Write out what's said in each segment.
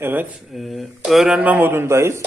Evet, e, öğrenme modundayız.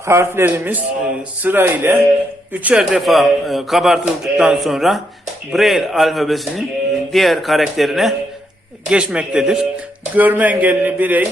Harflerimiz e, sıra ile üçer defa e, kabartıldıktan sonra Braille alfabesinin e, diğer karakterine geçmektedir. Görme engelli birey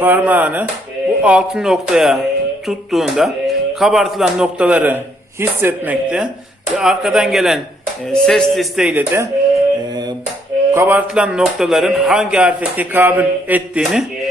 parmağını bu altın noktaya tuttuğunda kabartılan noktaları hissetmekte ve arkadan gelen e, ses listeyle de e, kabartılan noktaların hangi harfe tekabül ettiğini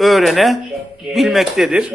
öğrenebilmektedir.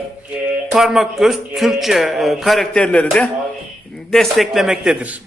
Parmak göz Türkçe e, karakterleri de desteklemektedir.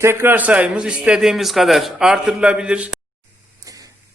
Tekrar sayımız istediğimiz kadar artırılabilir.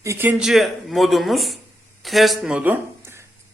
İkinci modumuz test modu.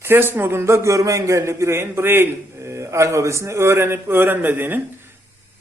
Test modunda görme engelli bireyin Braille e, alfabesini öğrenip öğrenmediğinin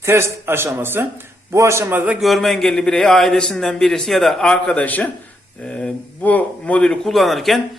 test aşaması. Bu aşamada görme engelli birey ailesinden birisi ya da arkadaşı e, bu modülü kullanırken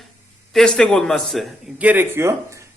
destek olması gerekiyor.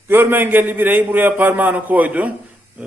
Görme engelli birey buraya parmağını koydu. E,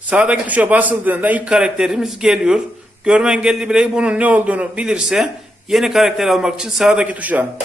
sağdaki tuşa basıldığında ilk karakterimiz geliyor. Görme engelli birey bunun ne olduğunu bilirse yeni karakter almak için sağdaki tuşa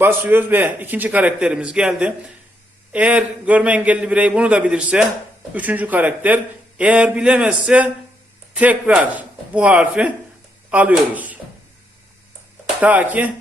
basıyoruz ve ikinci karakterimiz geldi. Eğer görme engelli birey bunu da bilirse üçüncü karakter. Eğer bilemezse tekrar bu harfi alıyoruz. Ta ki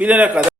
bilene kadar.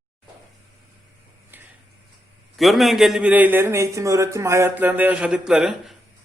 Görme engelli bireylerin eğitim öğretim hayatlarında yaşadıkları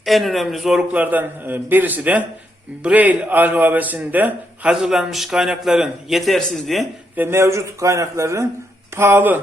en önemli zorluklardan e, birisi de Braille alfabesinde hazırlanmış kaynakların yetersizliği ve mevcut kaynakların pahalı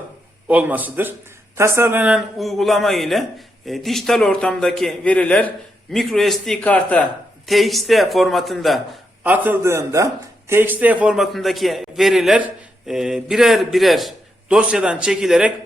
olmasıdır. Tasarlanan uygulama ile e, dijital ortamdaki veriler micro SD karta TXT formatında atıldığında TXT formatındaki veriler e, birer birer dosyadan çekilerek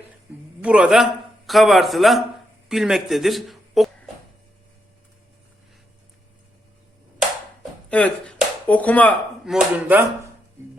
burada kabartılabilmektedir. O- Evet, okuma modunda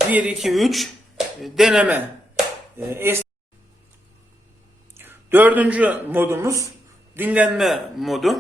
1 2 3 e, deneme. E, Dördüncü modumuz dinlenme modu.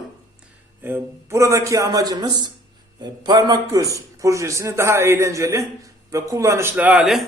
E, Buradaki amacımız e, parmak göz projesini daha eğlenceli ve kullanışlı hale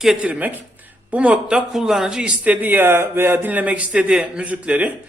getirmek. Bu modda kullanıcı istediği ya veya dinlemek istediği müzikleri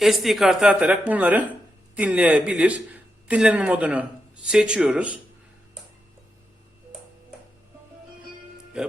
SD karta atarak bunları dinleyebilir. Dinlenme modunu seçiyoruz.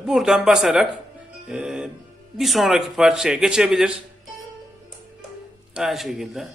Buradan basarak e, bir sonraki parçaya geçebilir. Aynı şekilde.